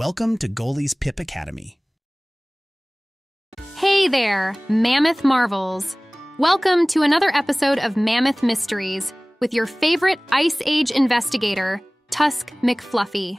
Welcome to Goally's Pip Academy. Hey there, Mammoth Marvels. Welcome to another episode of Mammoth Mysteries with your favorite Ice Age investigator, Tusk McFluffy.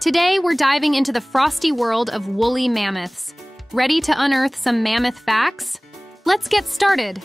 Today, we're diving into the frosty world of woolly mammoths. Ready to unearth some mammoth facts? Let's get started.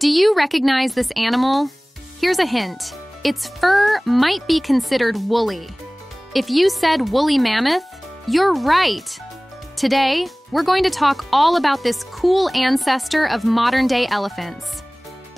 Do you recognize this animal? Here's a hint its fur might be considered woolly. If you said woolly mammoth, you're right. Today, we're going to talk all about this cool ancestor of modern day elephants.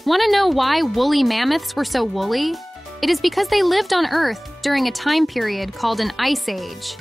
Want to know why woolly mammoths were so woolly? It is because they lived on Earth during a time period called an ice age.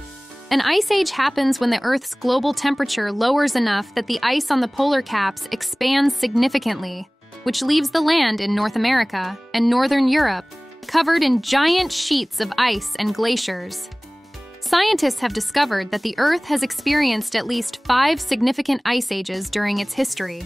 An ice age happens when the Earth's global temperature lowers enough that the ice on the polar caps expands significantly, which leaves the land in North America and Northern Europe covered in giant sheets of ice and glaciers. Scientists have discovered that the Earth has experienced at least five significant ice ages during its history.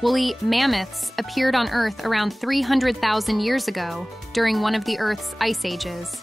Woolly mammoths appeared on Earth around 300,000 years ago during one of the Earth's ice ages.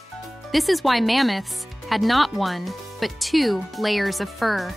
This is why mammoths had not one, but two layers of fur.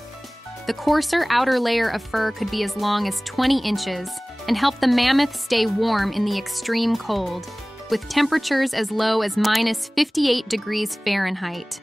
The coarser outer layer of fur could be as long as 20 inches and help the mammoth stay warm in the extreme cold, with temperatures as low as minus 58 degrees Fahrenheit.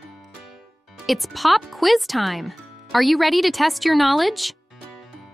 It's pop quiz time! Are you ready to test your knowledge?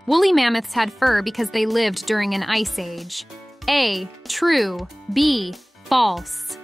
Woolly mammoths had fur because they lived during an ice age. A. True. B. False.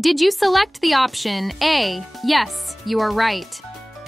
Did you select the option A? Yes, you are right.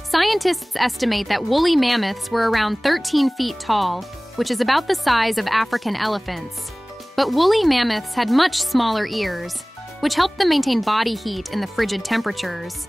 Scientists estimate that woolly mammoths were around 13 feet tall, which is about the size of African elephants. But woolly mammoths had much smaller ears, which helped them maintain body heat in the frigid temperatures.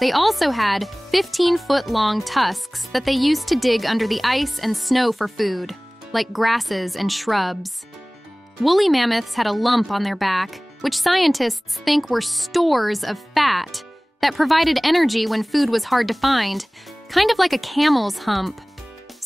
They also had 15 foot long tusks that they used to dig under the ice and snow for food, like grasses and shrubs. Woolly mammoths had a lump on their back, which scientists think were stores of fat that provided energy when food was hard to find, kind of like a camel's hump.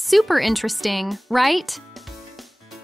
Super interesting, right?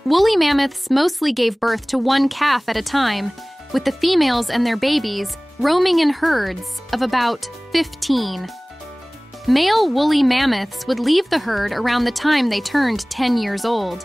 Woolly mammoths mostly gave birth to one calf at a time, with the females and their babies roaming in herds of about 15. Male woolly mammoths would leave the herd around the time they turned 10 years old.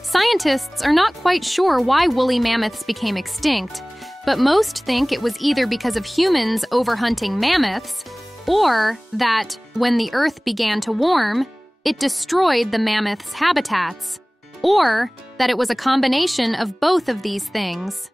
Scientists are not quite sure why woolly mammoths became extinct, but most think it was either because of humans overhunting mammoths, or that, when the Earth began to warm, it destroyed the mammoths' habitats or that it was a combination of both of these things.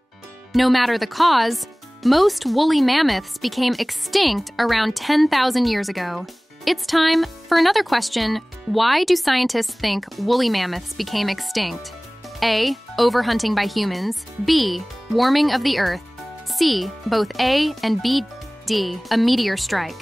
No matter the cause, most woolly mammoths became extinct around 10,000 years ago. It's time for another question Why do scientists think woolly mammoths became extinct? A. Overhunting by humans. B. Warming of the Earth. C. Both A and B. D. A meteor strike.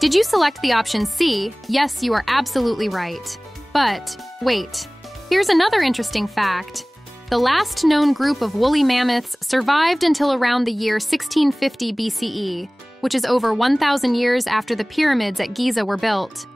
Did you select the option C? Yes, you are absolutely right. But wait, here's another interesting fact. The last known group of woolly mammoths survived until around the year 1650 BCE, which is over 1,000 years after the pyramids at Giza were built.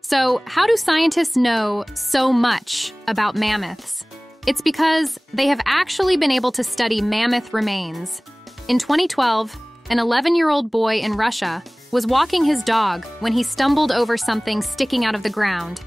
So, how do scientists know so much about mammoths? It's because they have actually been able to study mammoth remains. In 2012, an 11 year old boy in Russia was walking his dog when he stumbled over something sticking out of the ground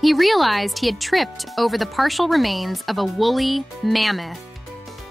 he realized he had tripped over the partial remains of a woolly mammoth.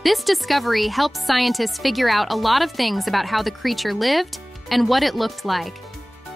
This discovery helped scientists figure out a lot of things about how the creature lived and what it looked like.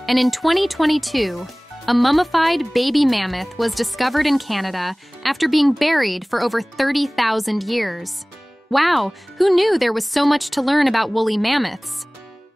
And in 2022, a mummified baby mammoth was discovered in Canada after being buried for over 30,000 years. Wow, who knew there was so much to learn about woolly mammoths?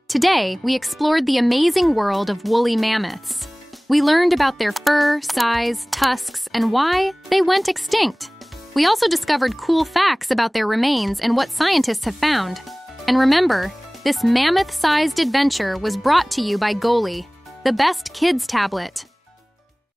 Today, we explored the amazing world of woolly mammoths. We learned about their fur, size, tusks, and why they went extinct. We also discovered cool facts about their remains and what scientists have found. And remember, this mammoth sized adventure was brought to you by Goally, the best kids tablet.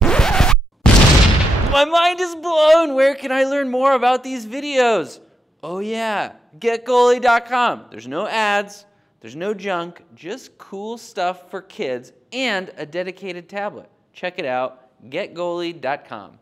My mind is blown! Where can I learn more about these videos? Oh, yeah, getgoally.com. There's no ads, there's no junk, just cool stuff for kids and a dedicated tablet. Check it out, getgoally.com.